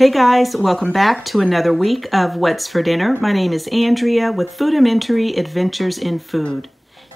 Hey guys, welcome back to another week of What's for Dinner. My name is Andrea with Foodamentary Adventures in Food.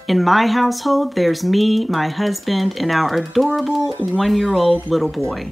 In my household, there's me, my husband, and our adorable one-year-old little boy.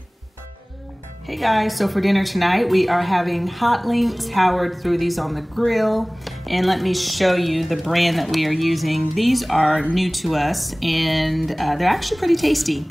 Hey guys, so for dinner tonight, we are having hot links. Howard threw these on the grill. And let me show you the brand that we are using. These are new to us and uh, they're actually pretty tasty.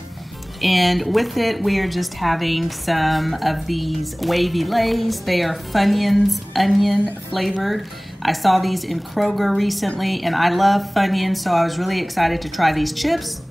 And with it, we are just having some of these wavy lays. They are Funyuns onion flavored. I saw these in Kroger recently and I love Funyuns, so I was really excited to try these chips.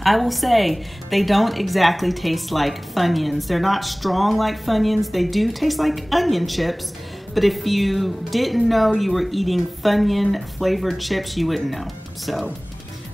I will say they don't exactly taste like Funyuns. They're not strong like Funyuns. They do taste like onion chips, but if you didn't know you were eating Funyun flavored chips, you wouldn't know. So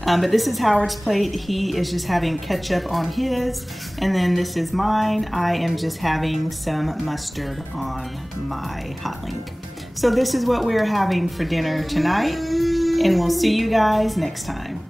um, but this is Howard's plate. He is just having ketchup on his. And then this is mine. I am just having some mustard on my hot link. So this is what we're having for dinner tonight. And we'll see you guys next time.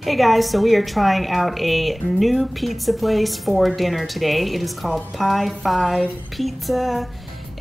Hey guys, so we are trying out a new pizza place for dinner today. It is called Pie 5 Pizza.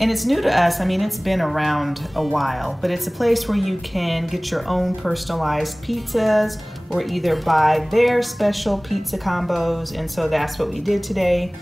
And it's new to us. I mean, it's been around a while, but it's a place where you can get your own personalized pizzas or either buy their special pizza combos. And so that's what we did today.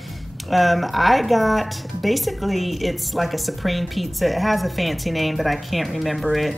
Um, I got basically, it's like a supreme pizza. It has a fancy name, but I can't remember it.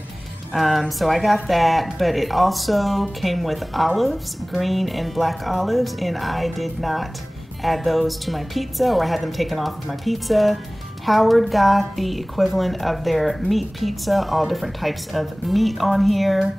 Um, so I got that, but it also came with olives, green and black olives, and I did not add those to my pizza or I had them taken off of my pizza. Howard got the equivalent of their meat pizza, all different types of meat on here.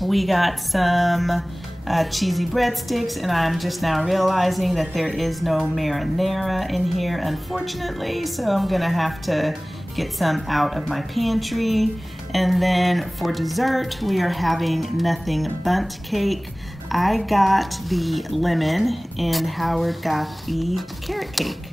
We got some uh, cheesy breadsticks and I'm just now realizing that there is no marinara in here unfortunately so I'm gonna have to get some out of my pantry. And then for dessert we are having nothing bundt cake. I got the lemon and Howard got the carrot cake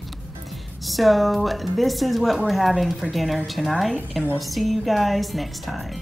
so this is what we're having for dinner tonight and we'll see you guys next time.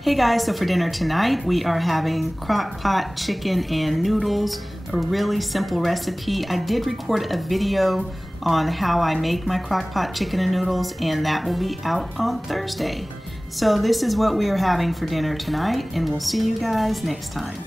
Hey guys, so for dinner tonight, we are having crock pot chicken and noodles, a really simple recipe. I did record a video on how I make my crock pot chicken and noodles and that will be out on Thursday. So this is what we are having for dinner tonight and we'll see you guys next time.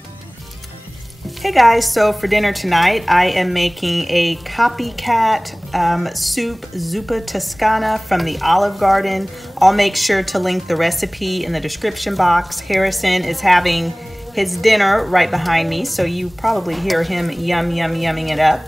Hey guys, so for dinner tonight, I am making a copycat um, soup, zuppa toscana from the Olive Garden. I'll make sure to link the recipe in the description box. Harrison is having his dinner right behind me, so you probably hear him yum, yum, yumming it up.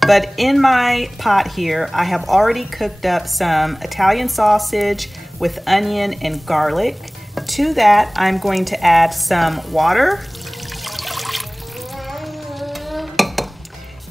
But in my pot here, I have already cooked up some Italian sausage with onion and garlic. To that, I'm going to add some water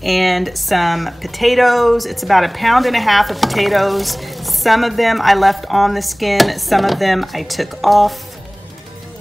and some potatoes. It's about a pound and a half of potatoes. Some of them I left on the skin, some of them I took off.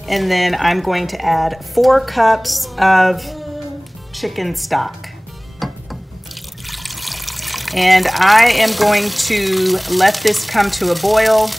And then I'm going to add four cups of chicken stock. And I am going to let this come to a boil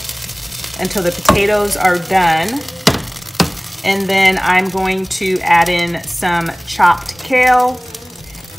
until the potatoes are done. And then I'm going to add in some chopped kale,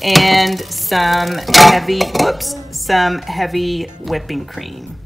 and some heavy, whoops, some heavy whipping cream.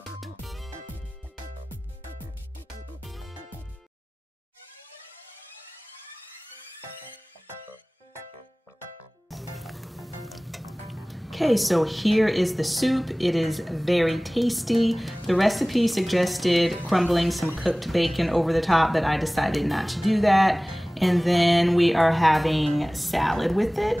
Okay, so here is the soup. It is very tasty. The recipe suggested crumbling some cooked bacon over the top, but I decided not to do that. And then we are having salad with it.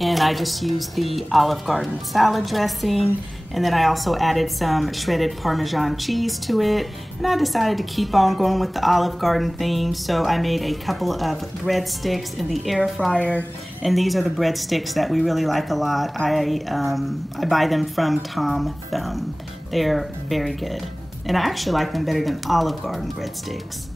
And I just used the Olive Garden salad dressing. And then I also added some shredded Parmesan cheese to it. And I decided to keep on going with the Olive Garden theme. So I made a couple of breadsticks in the air fryer. And these are the breadsticks that we really like a lot. I, um, I buy them from Tom Thumb. They're very good. And I actually like them better than Olive Garden breadsticks.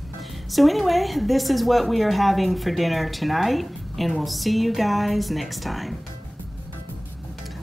So anyway, this is what we are having for dinner tonight. And we'll see you guys next time.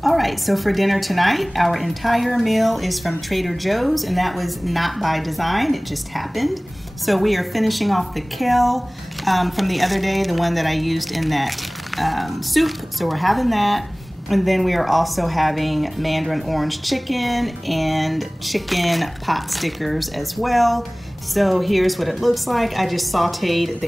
All right, so for dinner tonight, our entire meal is from Trader Joe's, and that was not by design, it just happened. So we are finishing off the kale um, from the other day, the one that I used in that um, soup. So we're having that. And then we are also having mandarin orange chicken and chicken pot stickers as well. So here's what it looks like. I just sauteed the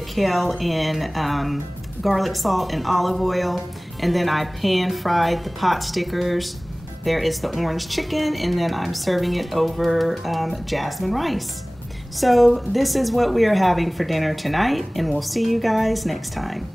kale in um, garlic salt and olive oil. And then I pan fried the pot stickers. There is the orange chicken and then I'm serving it over um, jasmine rice. So this is what we are having for dinner tonight and we'll see you guys next time.